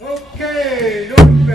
Okay, North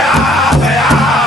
real, real.